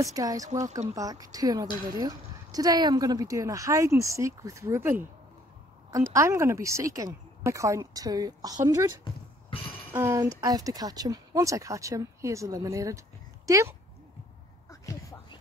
Yes guys, welcome back to another video. Today I'm going to be doing a hide and seek with Reuben. And I'm going to be seeking. I count to 100 and I have to catch him. Once I catch him, he is eliminated. Deal? Okay, fine.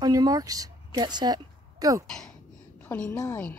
On your marks, get set, go. 29,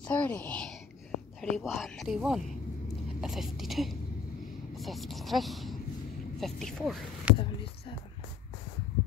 30, 31, 31, 52, 53, 54, 77,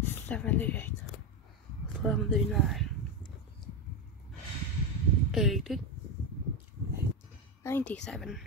78, 79, 80, 97,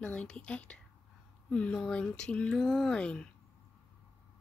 98, mm, 99,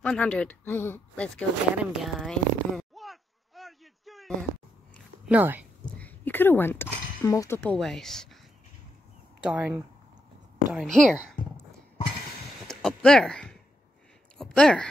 100. Let's go get him, guys. No, you could have went multiple ways. Down, down here, up there, up there,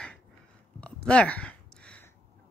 there,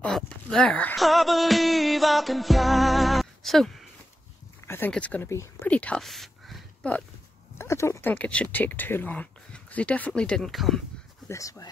up there. I believe I can fly. So, I think it's going to be pretty tough, but I don't think it should take too long because he definitely didn't come this way.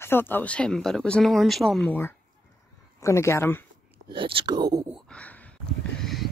I thought that was him, but it was an orange lawnmower. I'm gonna get him. Let's go.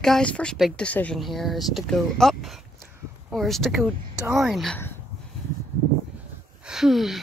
Guys, first big decision here is to go up or is to go down. Hmm,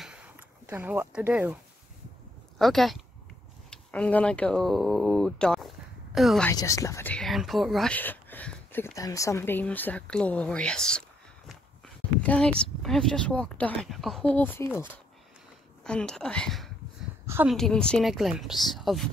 don't know what to do. Okay, I'm gonna go down. Oh, I just love it here in Portrush. Look at them sunbeams, they're glorious. Guys, I've just walked down a whole field and I haven't even seen a glimpse of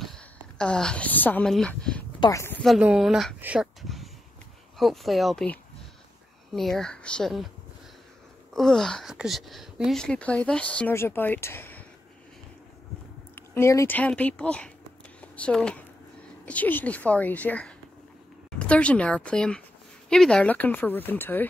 a salmon Barcelona shirt. Hopefully I'll be near soon. Because we usually play this and there's about nearly 10 people. So it's usually far easier. But there's an airplane. Maybe they're looking for Reuben too.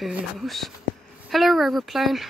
Who knows? Hello aeroplane.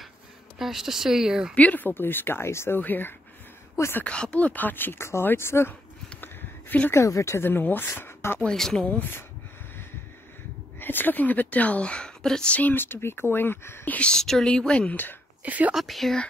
Nice to see you. Beautiful blue skies though here. With a couple of patchy clouds though. If you look over to the north, that way's north, it's looking a bit dull, but it seems to be going easterly wind. If you're up here,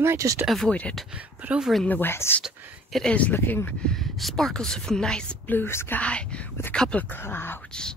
you might just avoid it, but over in the west, it is looking sparkles of nice blue sky with a couple of clouds.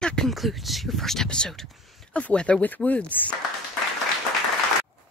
That concludes your first episode of Weather with Woods.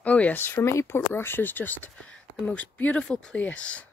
Oh yes, for me Portrush is just the most beautiful place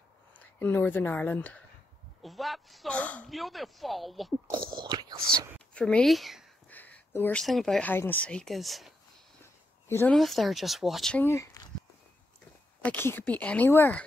in Northern Ireland. That's so beautiful. Glorious. For me, the worst thing about hide and seek is you don't know if they're just watching you. Like he could be anywhere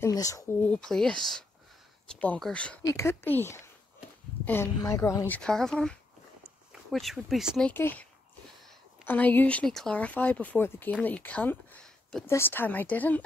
in this whole place. It's bonkers. He could be in my granny's caravan, which would be sneaky. And I usually clarify before the game that you can't, but this time I didn't.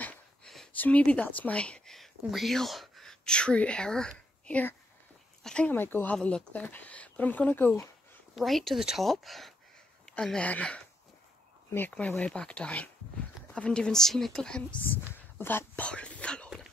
So maybe that's my real, true error here. I think I might go have a look there, but I'm gonna go right to the top and then make my way back down. Haven't even seen a glimpse of that Barcelona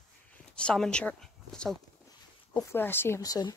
salmon shirt, so hopefully I see him soon.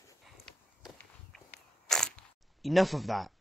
Enough of that.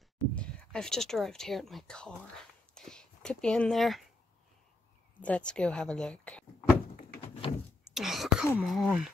I've just arrived here at my car. Could be in there. Let's go have a look. Oh, come on.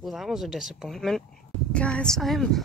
Well, that was a disappointment. Guys, I am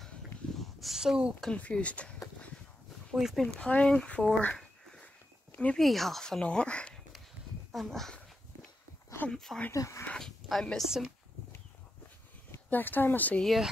so confused. We've been playing for maybe half an hour. And uh, I haven't found him. I miss him. Next time I see you,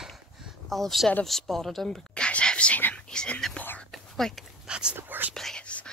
I'll have said I've spotted him. Guys, I've seen him. He's in the park. Like, that's the worst place.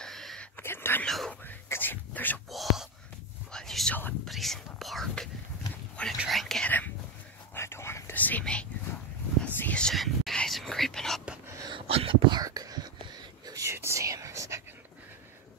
I'm getting down low because there's a wall. Well, you saw it, but he's in the park. I want to try and get him, but I don't want him to see me. I'll see you soon. Guys, I'm creeping up on the park. You should see him in a second.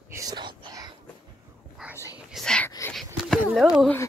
He's not there. Where is he? He's there. Hello.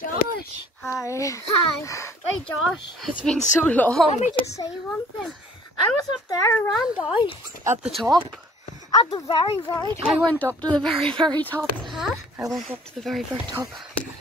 Josh. Hi. Hi. Wait, Josh. It's been so long. Let me just say one thing. I was up there, ran down At the top. at the very, very top. I went up to the very, very top. Huh? I went up to the very, very top.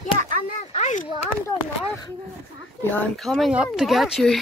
Yeah, and then I ran down there a few minutes. Yeah, I'm coming up to get you.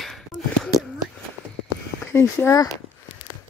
He's there.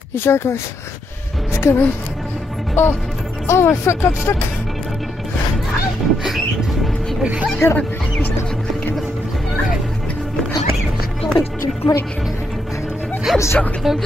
He's there, guys. He's coming. Oh, oh, my foot got stuck. Oh. I'm so close.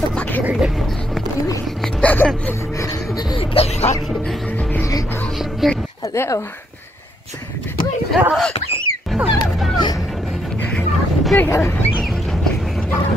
The fuck here, you. Get back here. Hello.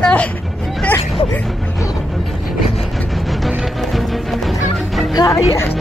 Ah. Get Ah, yes.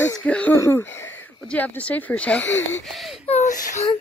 Let's go. What do you have to say for yourself? That was fun.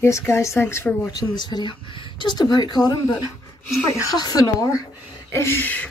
Yes, guys, thanks for watching this video. Just about caught him, but it's about half an hour ish,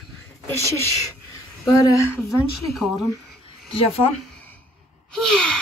ish, ish. But uh, eventually caught him. Did you have fun? Yeah.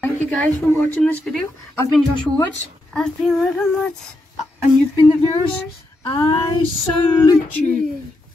Thank you guys for watching this video. I've been Joshua Woods, I've been Reuben Woods. and you've been the viewers. I salute you.